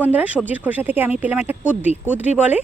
বন্ধুরা, সবজির খোসা থেকে আমি পেলাম একটা কুদ্রি। কুদ্রি বলে,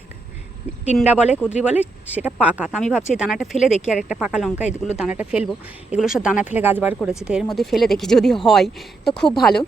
টিন্ডা বলে, কুদ্রি বলে, সেটা পাকা। তো আমি ভাবছি, দানাটা ফেলে দেখি, আর একটা পাকা লঙ্কা, এগুলো দানাটা ফেলব। এগুলো সব দানা ফেলে গাছ বার করেছে, তো এর মধ্যে ফেলে দেখি যদি হয়, তো খুব ভালো।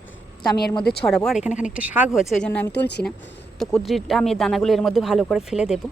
তো আমি এর মধ্যে ছড়াবো, আর এখানে খানিকটা শাক হয়েছে ওই জন্য আমি তুলছি না। তো কুদ্রিটা আমি দানাগুলো এর মধ্যে ভালো করে ফেলে দেবো।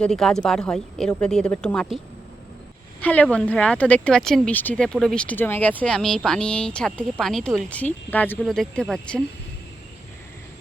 যদি গাছ বার হয়, এর উপরে দিয়ে দেবো একটু মাটি। হ্যালো বন্ধুরা, তো দেখতে পাচ্ছেন, বৃষ্টিতে পুরো বৃষ্টি জমে গেছে। আমি এই পানি, এই ছাদ থেকে পানি তুলছি। গাছগুলো দেখতে পাচ্ছেন।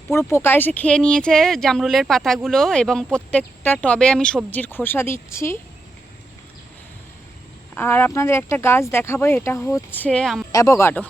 পুরো পোকা এসে খেয়ে নিয়েছে জামরুলের পাতাগুলো এবং প্রত্যেকটা টবে আমি সবজির খোসা দিচ্ছি। আর আপনাদের একটা গাছ দেখাবো, এটা হচ্ছে অ্যাবোগাডো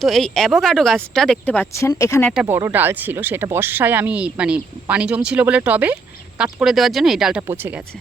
তো এই অ্যাবোগাডো গাছটা দেখতে পাচ্ছেন, এখানে একটা বড় ডাল ছিল, সেটা বর্ষায় আমি মানে পানি জমছিল বলে টবে কাত করে দেওয়ার জন্য এই ডালটা পচে গেছে।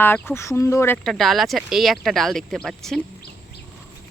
আর খুব সুন্দর একটা ডাল আছে এই একটা ডাল দেখতে পাচ্ছেন।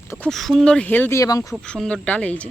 তো খুব সুন্দর, হেলদি এবং খুব সুন্দর ডাল এই যে।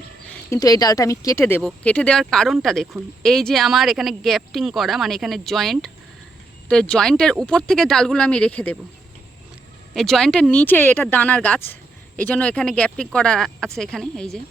কিন্তু এই ডালটা আমি কেটে দেব। কেটে দেওয়ার কারণটা দেখুন। এই যে আমার এখানে গ্যাপটিং করা মানে এখানে জয়েন্ট, তো এই জয়েন্টের উপর থেকে ডালগুলো আমি রেখে দেব। এই জয়েন্টের নিচে এটা দানার গাছ, এই জন্য এখানে গ্যাপটিং করা আছে এখানে, এই যে।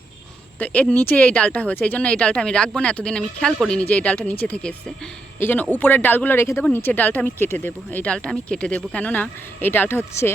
তো এর নিচে এই ডালটা হয়েছে, এই জন্য এই ডালটা আমি রাখব না, এতদিন আমি খেয়াল করিনি যে এই ডালটা নিচে থেকে এসছে। এই জন্য উপরের ডালগুলো রেখে দেবো, নিচের ডালটা আমি কেটে দেবো। এই ডালটা আমি কেটে দেবো, কেননা এই ডালটা হচ্ছে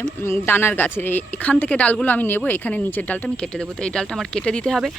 দানার গাছের। এখান থেকে ডালগুলো আমি নেব, এখানে নিচের ডালটা আমি কেটে দেবো। তো এই ডালটা আমার কেটে দিতে হবে।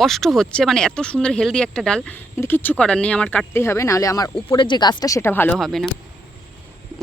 কষ্ট হচ্ছে মানে এত সুন্দর হেলদি একটা ডাল, কিন্তু কিচ্ছু করার নেই, আমার কাটতেই হবে, নাহলে আমার উপরের যে গাছটা সেটা ভালো হবে না।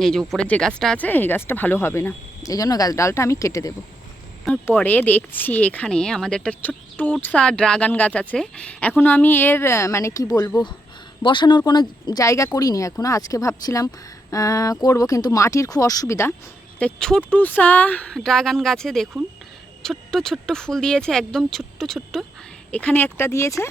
এই যে উপরের যে গাছটা আছে, এই গাছটা ভালো হবে না। এই জন্য গাছ ডালটা আমি কেটে দেবো। পরে দেখছি এখানে আমাদের একটা ছোট্ট সা ড্রাগন গাছ আছে। এখনও আমি এর মানে কি বলব, বসানোর কোনো জায়গা করিনি এখনও আজকে ভাবছিলাম করব, কিন্তু মাটির খুব অসুবিধা। তাই ছোট্ট সা ড্রাগন গাছে দেখুন ছোট্ট ছোট্ট ফুল দিয়েছে, একদম ছোট্ট ছোট্ট। এখানে একটা দিয়েছে,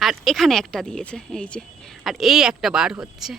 আর এখানে একটা দিয়েছে, এই যে। আর এই একটা বার হচ্ছে।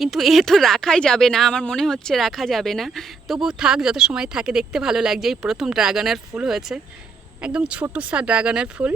কিন্তু এ তো রাখাই যাবে না, আমার মনে হচ্ছে রাখা যাবে না। তবু থাক, যত সময় থাকে, দেখতে ভালো লাগছে। এই প্রথম ড্রাগনের ফুল হয়েছে। একদম ছোট সা ড্রাগনের ফুল।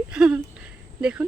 দেখুন।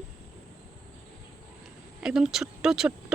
একদম ছোট্ট ছোট্ট।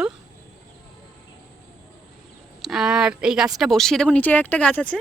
আর এই গাছটা বসিয়ে দেবো, নিচে একটা গাছ আছে।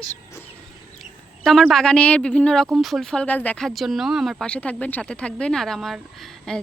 তো আমার বাগানের বিভিন্ন রকম ফুল, ফল গাছ দেখার জন্য আমার পাশে থাকবেন, সাথে থাকবেন আর আমার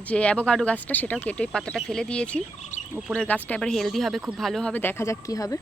যে অ্যাভোকাডো গাছটা সেটাও কেটে পাতাটা ফেলে দিয়েছি। উপরের গাছটা এবার হেলদি হবে, খুব ভালো হবে, দেখা যাক কি হবে।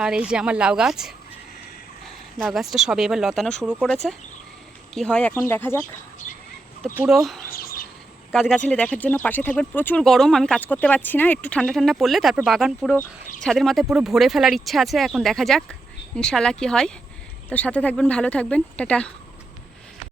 আর এই যে আমার লাউ গাছ, লাউ গাছটা সবে এবার লতানো শুরু করেছে, কি হয় এখন দেখা যাক। তো পুরো গাছগাছালি দেখার জন্য পাশে থাকবেন, প্রচুর গরম, আমি কাজ করতে পারছি না, একটু ঠান্ডা ঠান্ডা পড়লে তারপর বাগান পুরো ছাদের মাথায় পুরো ভরে ফেলার ইচ্ছা আছে, এখন দেখা যাক। ইনশাল্লাহ কি হয়। তো সাথে থাকবেন ভালো থাকবেন। টাটা।